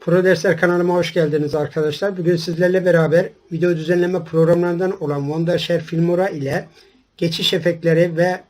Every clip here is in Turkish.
Pro Dersler kanalıma hoş geldiniz arkadaşlar. Bugün sizlerle beraber video düzenleme programlarından olan Wondershare Filmora ile geçiş efektleri ve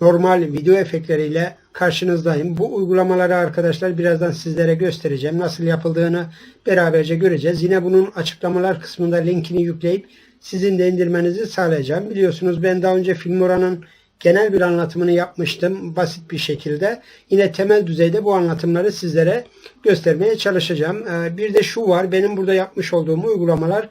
normal video efektleriyle karşınızdayım. Bu uygulamaları arkadaşlar birazdan sizlere göstereceğim. Nasıl yapıldığını beraberce göreceğiz. Yine bunun açıklamalar kısmında linkini yükleyip sizin de indirmenizi sağlayacağım. Biliyorsunuz ben daha önce Filmora'nın genel bir anlatımını yapmıştım basit bir şekilde. Yine temel düzeyde bu anlatımları sizlere göstermeye çalışacağım. Ee, Bir de şu var benim burada yapmış olduğum uygulamalar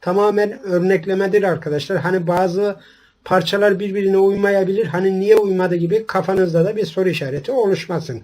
tamamen örneklemedir arkadaşlar. Hani bazı parçalar birbirine uymayabilir. Hani niye uymadı gibi kafanızda da bir soru işareti oluşmasın.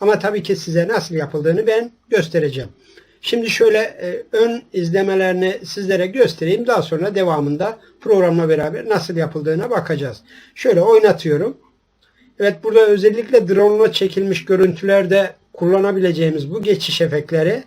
Ama tabii ki size nasıl yapıldığını ben göstereceğim. Şimdi şöyle e, ön izlemelerini sizlere göstereyim. Daha sonra devamında programla beraber nasıl yapıldığına bakacağız. Şöyle oynatıyorum. Evet burada özellikle drone'la çekilmiş görüntülerde kullanabileceğimiz bu geçiş efektleri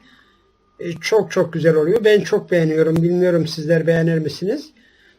e, çok çok güzel oluyor. Ben çok beğeniyorum. Bilmiyorum sizler beğenir misiniz?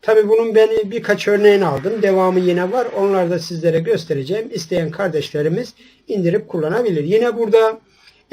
Tabi bunun ben birkaç örneğini aldım. Devamı yine var. Onları da sizlere göstereceğim. İsteyen kardeşlerimiz indirip kullanabilir. Yine burada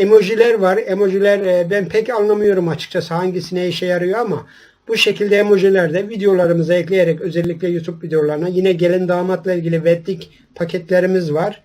emojiler var. Emojiler e, ben pek anlamıyorum açıkçası hangisine işe yarıyor ama bu şekilde emojiler de videolarımıza ekleyerek özellikle YouTube videolarına yine gelin damatla ilgili wedding paketlerimiz var.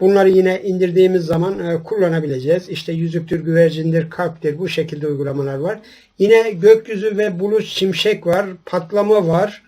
Bunları yine indirdiğimiz zaman e, kullanabileceğiz. İşte yüzüktür, güvercindir, kalptir bu şekilde uygulamalar var. Yine gökyüzü ve bulut şimşek var, patlama var.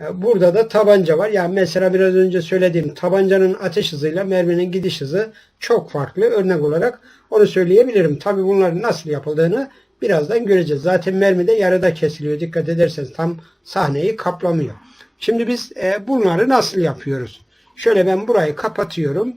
E, Burada da tabanca var. Yani mesela biraz önce söylediğim tabancanın ateş hızıyla merminin gidiş hızı çok farklı. Örnek olarak onu söyleyebilirim. Tabi bunların nasıl yapıldığını birazdan göreceğiz. Zaten mermi de yarıda kesiliyor. Dikkat ederseniz tam sahneyi kaplamıyor. Şimdi biz e, bunları nasıl yapıyoruz? Şöyle ben burayı kapatıyorum.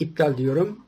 İptal diyorum.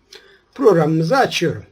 Programımızı açıyorum.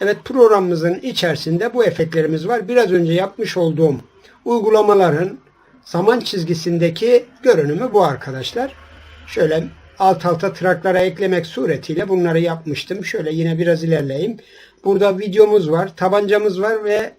Evet programımızın içerisinde bu efektlerimiz var. Biraz önce yapmış olduğum uygulamaların zaman çizgisindeki görünümü bu arkadaşlar. Şöyle alt alta traklara eklemek suretiyle bunları yapmıştım. Şöyle yine biraz ilerleyeyim. Burada videomuz var, tabancamız var ve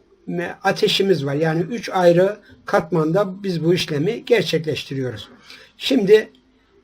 ateşimiz var. Yani 3 ayrı katmanda biz bu işlemi gerçekleştiriyoruz. Şimdi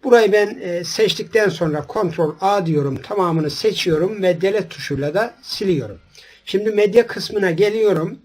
burayı ben e, seçtikten sonra Ctrl A diyorum. Tamamını seçiyorum ve delete tuşuyla da siliyorum. Şimdi medya kısmına geliyorum.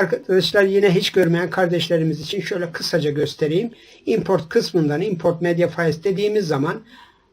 Arkadaşlar yine hiç görmeyen kardeşlerimiz için şöyle kısaca göstereyim. Import kısmından import media files dediğimiz zaman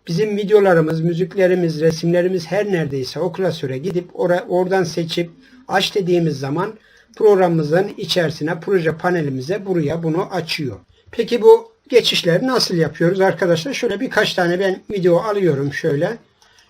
bizim videolarımız, müziklerimiz, resimlerimiz her neredeyse o klasöre gidip or oradan seçip aç dediğimiz zaman programımızın içerisine proje panelimize buraya bunu açıyor. Peki bu geçişleri nasıl yapıyoruz arkadaşlar? Şöyle birkaç tane ben video alıyorum şöyle.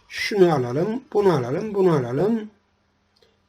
Şunu alalım, bunu alalım, bunu alalım.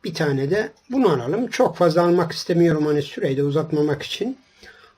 Bir tane de bunu alalım. Çok fazla almak istemiyorum hani süreyi de uzatmamak için.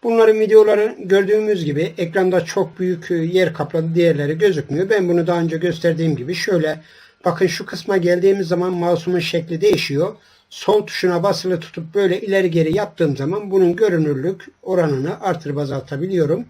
Bunların videoları gördüğümüz gibi ekranda çok büyük yer kapladı. Diğerleri gözükmüyor. Ben bunu daha önce gösterdiğim gibi şöyle bakın şu kısma geldiğimiz zaman mouse'umun şekli değişiyor. Sol tuşuna basılı tutup böyle ileri geri yaptığım zaman bunun görünürlük oranını artırıp azaltabiliyorum.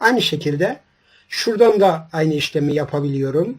Aynı şekilde şuradan da aynı işlemi yapabiliyorum.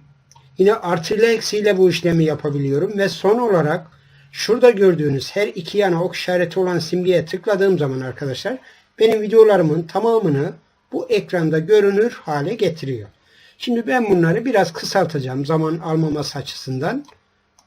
Yine artı ile eksiyle bu işlemi yapabiliyorum ve son olarak Şurada gördüğünüz her iki yana ok işareti olan simgeye tıkladığım zaman arkadaşlar benim videolarımın tamamını bu ekranda görünür hale getiriyor. Şimdi ben bunları biraz kısaltacağım zaman almaması açısından.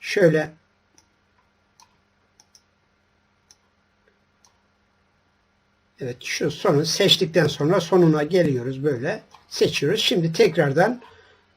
Şöyle Evet şu sonu seçtikten sonra sonuna geliyoruz böyle seçiyoruz. Şimdi tekrardan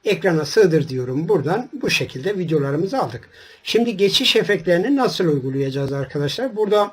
ekrana sığdır diyorum. Buradan bu şekilde videolarımızı aldık. Şimdi geçiş efektlerini nasıl uygulayacağız arkadaşlar? Burada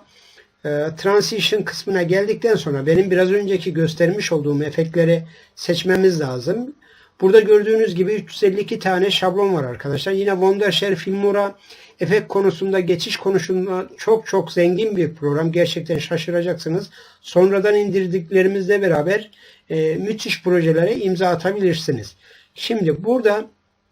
e, transition kısmına geldikten sonra benim biraz önceki göstermiş olduğum efektleri seçmemiz lazım. Burada gördüğünüz gibi 352 tane şablon var arkadaşlar. Yine Wondershare Filmora efekt konusunda geçiş konusunda çok çok zengin bir program. Gerçekten şaşıracaksınız. Sonradan indirdiklerimizle beraber e, müthiş projelere imza atabilirsiniz. Şimdi burada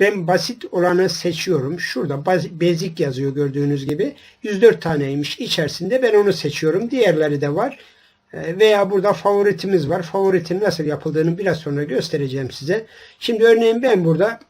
ben basit olanı seçiyorum. Şurada basic yazıyor gördüğünüz gibi. 104 taneymiş içerisinde ben onu seçiyorum. Diğerleri de var. Ee, veya burada favoritimiz var. Favoritin nasıl yapıldığını biraz sonra göstereceğim size. Şimdi örneğin ben burada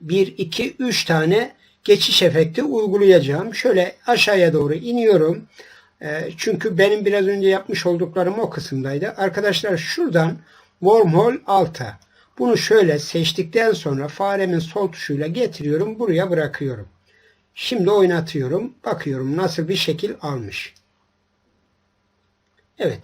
1, 2, 3 tane geçiş efekti uygulayacağım. Şöyle aşağıya doğru iniyorum. Ee, çünkü benim biraz önce yapmış olduklarım o kısımdaydı. Arkadaşlar şuradan wormhole alta bunu şöyle seçtikten sonra faremin sol tuşuyla getiriyorum. Buraya bırakıyorum. Şimdi oynatıyorum. Bakıyorum nasıl bir şekil almış. Evet.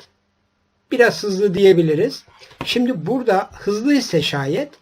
Biraz hızlı diyebiliriz. Şimdi burada hızlı ise şayet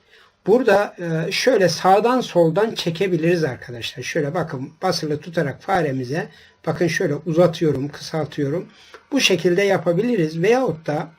burada e, şöyle sağdan soldan çekebiliriz arkadaşlar. Şöyle bakın basılı tutarak faremize bakın şöyle uzatıyorum, kısaltıyorum. Bu şekilde yapabiliriz. Veyahut da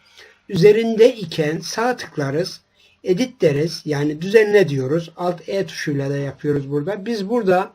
üzerinde iken sağ tıklarız. Edit deriz. Yani düzenle diyoruz. Alt E tuşuyla da yapıyoruz burada. Biz burada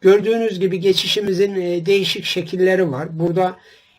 gördüğünüz gibi geçişimizin e, değişik şekilleri var. Burada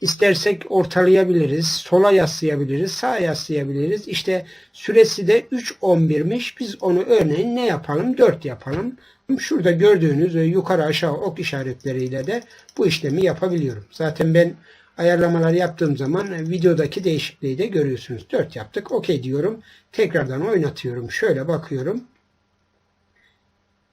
istersek ortalayabiliriz. Sola yaslayabiliriz. Sağa yaslayabiliriz. İşte süresi de 3.11'miş. Biz onu örneğin ne yapalım? 4 yapalım. Şurada gördüğünüz e, yukarı aşağı ok işaretleriyle de bu işlemi yapabiliyorum. Zaten ben ayarlamalar yaptığım zaman e, videodaki değişikliği de görüyorsunuz. 4 yaptık. Okey diyorum. Tekrardan oynatıyorum. Şöyle bakıyorum.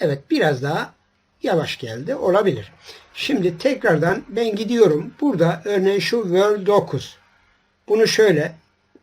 Evet biraz daha yavaş geldi. Olabilir. Şimdi tekrardan ben gidiyorum. Burada örneğin şu World 9. Bunu şöyle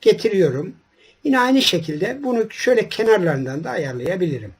getiriyorum. Yine aynı şekilde bunu şöyle kenarlarından da ayarlayabilirim.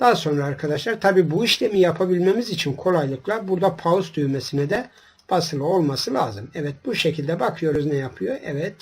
Daha sonra arkadaşlar tabi bu işlemi yapabilmemiz için kolaylıkla burada pause düğmesine de basılı olması lazım. Evet bu şekilde bakıyoruz ne yapıyor. Evet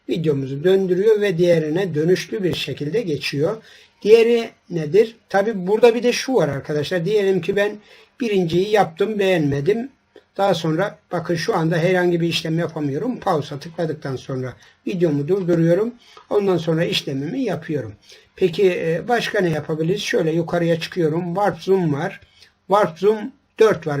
videomuzu döndürüyor ve diğerine dönüşlü bir şekilde geçiyor. Diğeri nedir? Tabi burada bir de şu var arkadaşlar. Diyelim ki ben birinciyi yaptım beğenmedim. Daha sonra bakın şu anda herhangi bir işlem yapamıyorum. Pausa tıkladıktan sonra videomu durduruyorum. Ondan sonra işlemimi yapıyorum. Peki e, başka ne yapabiliriz? Şöyle yukarıya çıkıyorum. Warp Zoom var. Warp Zoom 4 var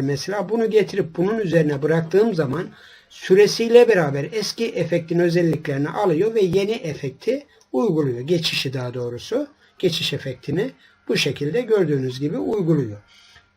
mesela. Bunu getirip bunun üzerine bıraktığım zaman süresiyle beraber eski efektin özelliklerini alıyor ve yeni efekti uyguluyor. Geçişi daha doğrusu. Geçiş efektini bu şekilde gördüğünüz gibi uyguluyor.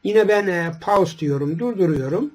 Yine ben e, pause diyorum, durduruyorum.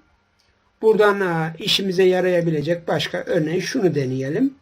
Buradan e, işimize yarayabilecek başka örneğin şunu deneyelim.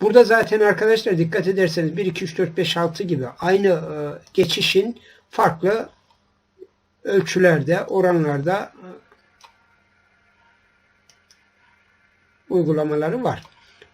Burada zaten arkadaşlar dikkat ederseniz 1, 2, 3, 4, 5, 6 gibi aynı e, geçişin farklı ölçülerde, oranlarda uygulamaları var.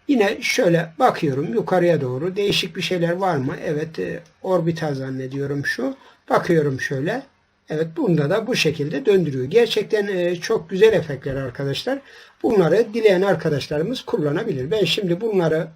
Yine şöyle bakıyorum yukarıya doğru. Değişik bir şeyler var mı? Evet e, orbital zannediyorum şu. Bakıyorum şöyle. Evet bunda da bu şekilde döndürüyor. Gerçekten e, çok güzel efektler arkadaşlar. Bunları dileyen arkadaşlarımız kullanabilir. Ben şimdi bunları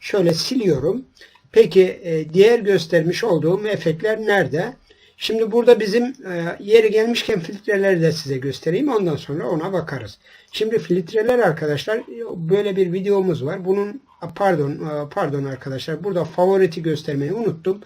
şöyle siliyorum. Peki e, diğer göstermiş olduğum efektler nerede? Şimdi burada bizim e, yeri gelmişken filtreleri de size göstereyim. Ondan sonra ona bakarız. Şimdi filtreler arkadaşlar böyle bir videomuz var. Bunun pardon pardon arkadaşlar burada favoriti göstermeyi unuttum.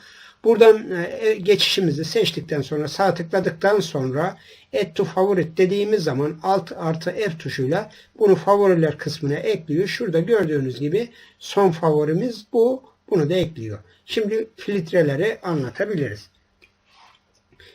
Buradan e, geçişimizi seçtikten sonra sağ tıkladıktan sonra Add to Favorite dediğimiz zaman Alt artı F tuşuyla bunu favoriler kısmına ekliyor. Şurada gördüğünüz gibi son favorimiz bu. Bunu da ekliyor. Şimdi filtreleri anlatabiliriz.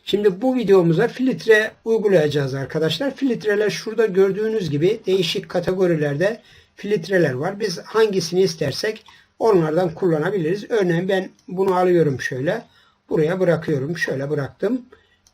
Şimdi bu videomuza filtre uygulayacağız arkadaşlar. Filtreler şurada gördüğünüz gibi değişik kategorilerde filtreler var. Biz hangisini istersek onlardan kullanabiliriz. Örneğin ben bunu alıyorum şöyle. Buraya bırakıyorum. Şöyle bıraktım.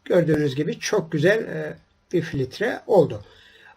Gördüğünüz gibi çok güzel e, bir filtre oldu.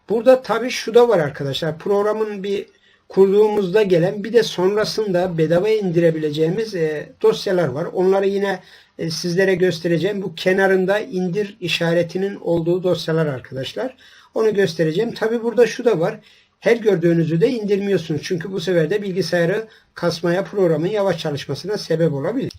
Burada tabi şu da var arkadaşlar. Programın bir kurduğumuzda gelen bir de sonrasında bedava indirebileceğimiz e, dosyalar var. Onları yine e, sizlere göstereceğim. Bu kenarında indir işaretinin olduğu dosyalar arkadaşlar. Onu göstereceğim. Tabi burada şu da var. Her gördüğünüzü de indirmiyorsunuz. Çünkü bu sefer de bilgisayarı kasmaya programın yavaş çalışmasına sebep olabilir.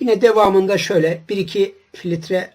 Yine devamında şöyle bir iki filtre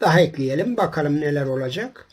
daha ekleyelim. Bakalım neler olacak.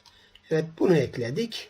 Evet bunu ekledik.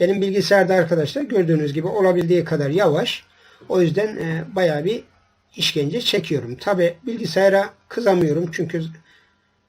Benim bilgisayarda arkadaşlar gördüğünüz gibi olabildiği kadar yavaş. O yüzden e, bayağı bir işkence çekiyorum. Tabi bilgisayara kızamıyorum çünkü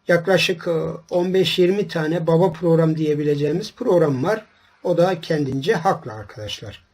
yaklaşık 15-20 e, tane baba program diyebileceğimiz program var. O da kendince haklı arkadaşlar.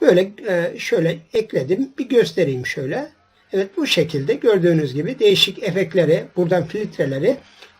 Böyle e, şöyle ekledim. Bir göstereyim şöyle. Evet bu şekilde gördüğünüz gibi değişik efektleri buradan filtreleri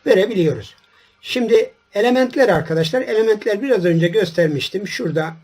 verebiliyoruz. Şimdi elementler arkadaşlar. Elementler biraz önce göstermiştim. Şurada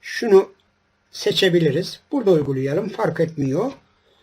şunu seçebiliriz. Burada uygulayalım. Fark etmiyor.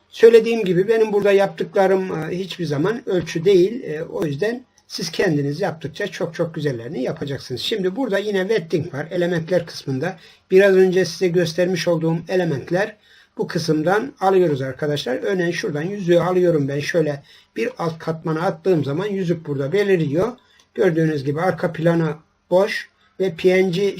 Söylediğim gibi benim burada yaptıklarım e, hiçbir zaman ölçü değil. E, o yüzden siz kendiniz yaptıkça çok çok güzellerini yapacaksınız. Şimdi burada yine Wetting var. Elementler kısmında. Biraz önce size göstermiş olduğum elementler bu kısımdan alıyoruz arkadaşlar. Örneğin şuradan yüzüğü alıyorum ben şöyle bir alt katmana attığım zaman yüzük burada beliriyor. Gördüğünüz gibi arka planı boş ve PNG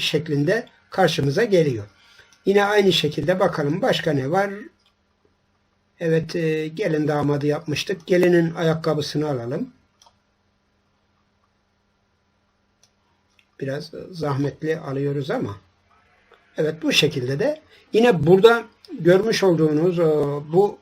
şeklinde karşımıza geliyor. Yine aynı şekilde bakalım başka ne var? Evet e, gelin damadı yapmıştık. Gelinin ayakkabısını alalım. Biraz zahmetli alıyoruz ama. Evet bu şekilde de yine burada görmüş olduğunuz e, bu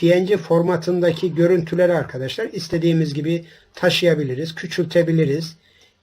PNG formatındaki görüntüleri arkadaşlar istediğimiz gibi taşıyabiliriz, küçültebiliriz.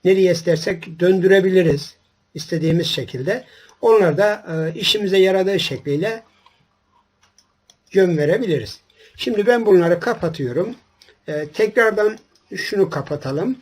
Nereye istersek döndürebiliriz istediğimiz şekilde. Onlar da e, işimize yaradığı şekliyle yön verebiliriz. Şimdi ben bunları kapatıyorum. E, tekrardan şunu kapatalım.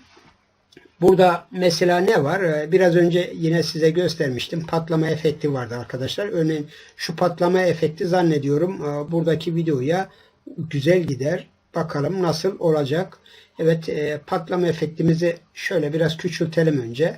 Burada mesela ne var? Ee, Biraz önce yine size göstermiştim. Patlama efekti vardı arkadaşlar. Örneğin şu patlama efekti zannediyorum e, buradaki videoya güzel gider. Bakalım nasıl olacak. Evet e, patlama efektimizi şöyle biraz küçültelim önce.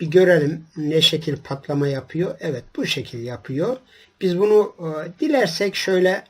Bir görelim ne şekil patlama yapıyor. Evet bu şekil yapıyor. Biz bunu e, dilersek şöyle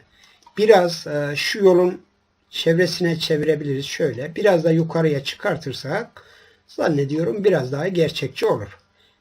biraz şu yolun çevresine çevirebiliriz şöyle. Biraz da yukarıya çıkartırsak zannediyorum biraz daha gerçekçi olur.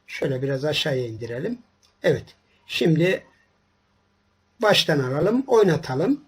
Şöyle biraz aşağıya indirelim. Evet. Şimdi baştan alalım. Oynatalım.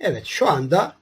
Evet şu anda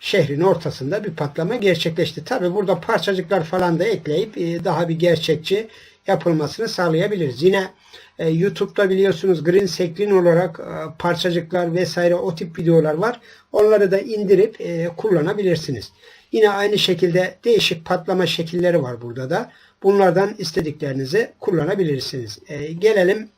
şehrin ortasında bir patlama gerçekleşti. Tabi burada parçacıklar falan da ekleyip e, daha bir gerçekçi yapılmasını sağlayabiliriz. Yine e, YouTube'da biliyorsunuz green screen olarak e, parçacıklar vesaire o tip videolar var. Onları da indirip kullanabilirsiniz. Yine aynı şekilde değişik patlama şekilleri var burada da. Bunlardan istediklerinizi kullanabilirsiniz. Gelelim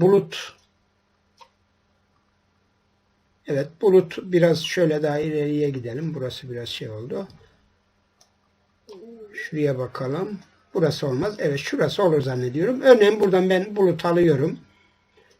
bulut Evet bulut biraz şöyle daha ileriye gidelim. Burası biraz şey oldu. Şuraya bakalım. Burası olmaz. Evet şurası olur zannediyorum. Örneğin buradan ben bulut alıyorum.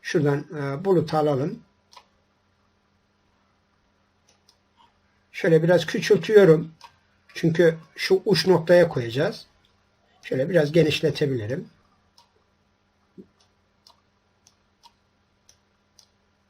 Şuradan e, bulut alalım. Şöyle biraz küçültüyorum. Çünkü şu uç noktaya koyacağız. Şöyle biraz genişletebilirim.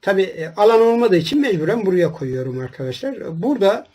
Tabi e, alan olmadığı için mecburen buraya koyuyorum arkadaşlar. Burada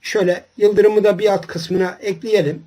şöyle yıldırımı da bir alt kısmına ekleyelim.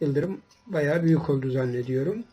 Yıldırım bayağı büyük oldu zannediyorum.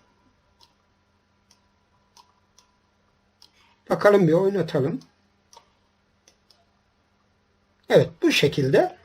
Bakalım bir oynatalım. Evet bu şekilde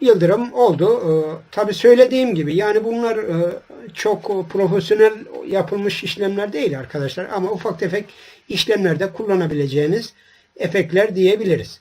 yıldırım oldu. E, Tabi söylediğim gibi yani bunlar e, çok profesyonel yapılmış işlemler değil arkadaşlar ama ufak tefek işlemlerde kullanabileceğiniz efektler diyebiliriz.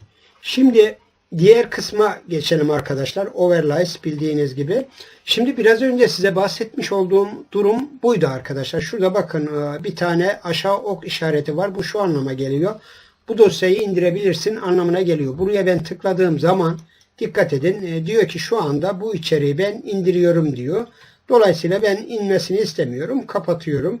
Şimdi diğer kısma geçelim arkadaşlar. Overlays bildiğiniz gibi. Şimdi biraz önce size bahsetmiş olduğum durum buydu arkadaşlar. Şurada bakın e, bir tane aşağı ok işareti var. Bu şu anlama geliyor. Bu dosyayı indirebilirsin anlamına geliyor. Buraya ben tıkladığım zaman Dikkat edin e, diyor ki şu anda bu içeriği ben indiriyorum diyor. Dolayısıyla ben inmesini istemiyorum. Kapatıyorum.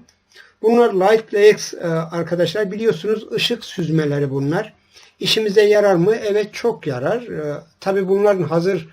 Bunlar Lightlex e, arkadaşlar biliyorsunuz ışık süzmeleri bunlar. İşimize yarar mı? Evet çok yarar. E, Tabi bunların hazır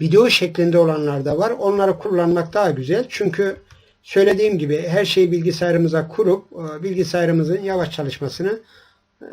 video şeklinde olanlar da var. Onları kullanmak daha güzel. Çünkü söylediğim gibi her şeyi bilgisayarımıza kurup bilgisayarımızın yavaş çalışmasını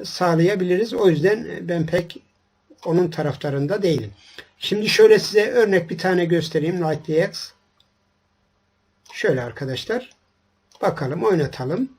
sağlayabiliriz. O yüzden ben pek onun taraftarında değilim. Şimdi şöyle size örnek bir tane göstereyim. LightDX. Şöyle arkadaşlar. Bakalım oynatalım.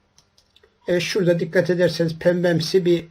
Evet şurada dikkat ederseniz pembemsi bir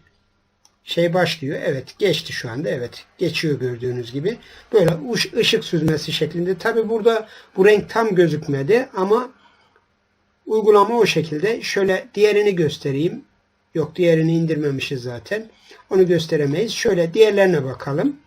şey başlıyor. Evet geçti şu anda. Evet geçiyor gördüğünüz gibi. Böyle ışık süzmesi şeklinde. Tabi burada bu renk tam gözükmedi ama uygulama o şekilde. Şöyle diğerini göstereyim. Yok diğerini indirmemişiz zaten. Onu gösteremeyiz. Şöyle diğerlerine bakalım.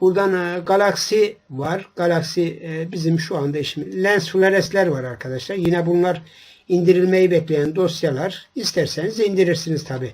Buradan e, Galaxy var. Galaxy e, bizim şu anda işimiz. Lens Fluores'ler var arkadaşlar. Yine bunlar indirilmeyi bekleyen dosyalar. İsterseniz indirirsiniz tabi.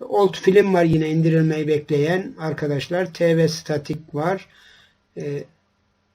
Old film var yine indirilmeyi bekleyen arkadaşlar. TV Static var. E,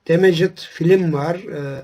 Damaged film var. E,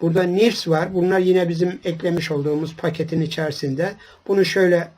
burada NIRS var. Bunlar yine bizim eklemiş olduğumuz paketin içerisinde. Bunu şöyle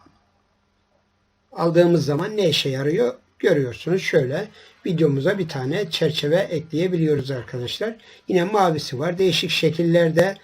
aldığımız zaman ne işe yarıyor? görüyorsunuz. Şöyle videomuza bir tane çerçeve ekleyebiliyoruz arkadaşlar. Yine mavisi var. Değişik şekillerde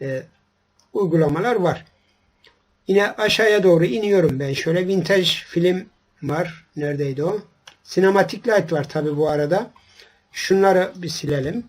e, uygulamalar var. Yine aşağıya doğru iniyorum ben. Şöyle vintage film var. Neredeydi o? Sinematik light var tabi bu arada. Şunları bir silelim.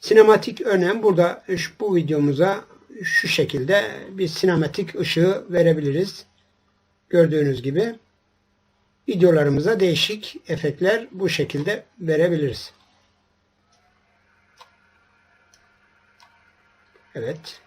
Sinematik önem burada bu videomuza şu şekilde bir sinematik ışığı verebiliriz. Gördüğünüz gibi videolarımıza değişik efektler bu şekilde verebiliriz. Evet.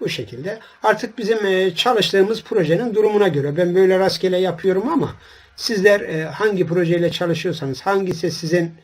Bu şekilde. Artık bizim e, çalıştığımız projenin durumuna göre ben böyle rastgele yapıyorum ama sizler e, hangi projeyle çalışıyorsanız hangisi sizin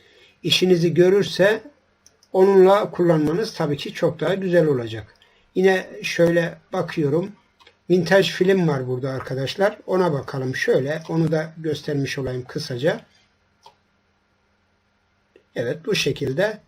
işinizi görürse onunla kullanmanız tabii ki çok daha güzel olacak. Yine şöyle bakıyorum. Vintage film var burada arkadaşlar. Ona bakalım şöyle. Onu da göstermiş olayım kısaca. Evet bu şekilde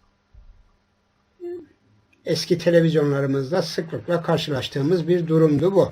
eski televizyonlarımızda sıklıkla karşılaştığımız bir durumdu bu.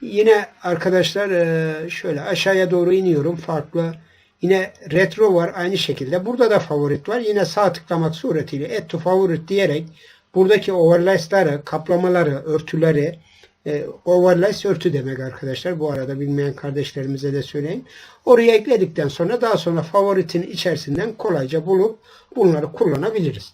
Yine arkadaşlar e, şöyle aşağıya doğru iniyorum. Farklı yine retro var aynı şekilde. Burada da favorit var. Yine sağ tıklamak suretiyle add to favorite diyerek buradaki overlays'ları, kaplamaları, örtüleri e, overlays örtü demek arkadaşlar. Bu arada bilmeyen kardeşlerimize de söyleyin. Oraya ekledikten sonra daha sonra favoritin içerisinden kolayca bulup bunları kullanabiliriz.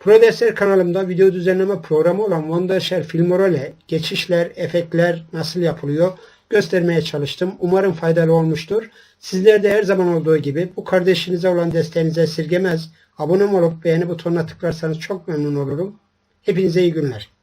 Prodesler kanalımda video düzenleme programı olan Wondershare Filmorale geçişler, efektler nasıl yapılıyor göstermeye çalıştım. Umarım faydalı olmuştur. Sizler de her zaman olduğu gibi bu kardeşinize olan desteğinizi esirgemez. Abone olup beğeni butonuna tıklarsanız çok memnun olurum. Hepinize iyi günler.